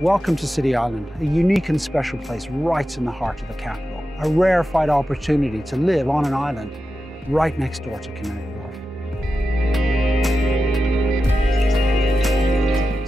Welcome to City Island, a unique and special place right in the heart of the capital. A rarefied opportunity to live on an island right next door to Canary Wharf.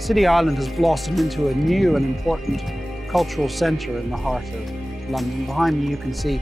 City Island has blossomed into a new and important cultural centre in the heart of London. Behind me you can see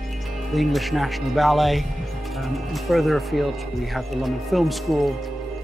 the English National Ballet. Um, and further afield we have the London Film School,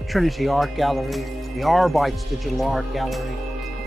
Trinity Art Gallery, the Arebyte's Digital Art Gallery,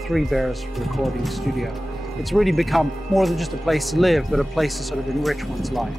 Three Bears recording studio. It's really become more than just a place to live, but a place to sort of enrich one's life.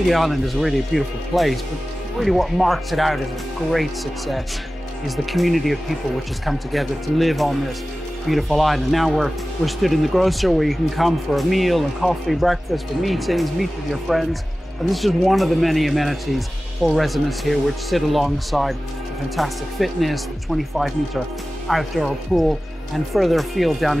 City Island is really a beautiful place, but really what marks it out as a great success is the community of people which has come together to live on this beautiful island. Now we're, we're stood in the grocer where you can come for a meal and coffee, breakfast, for meetings, meet with your friends. And this is one of the many amenities for residents here which sit alongside the fantastic fitness, the 25 metre outdoor pool, and further afield down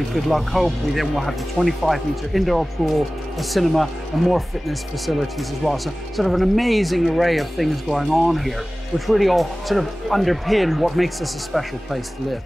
in Good Luck Hope, we then will have the 25 metre indoor pool, a cinema, and more fitness facilities as well. So sort of an amazing array of things going on here, which really all sort of underpin what makes this a special place to live.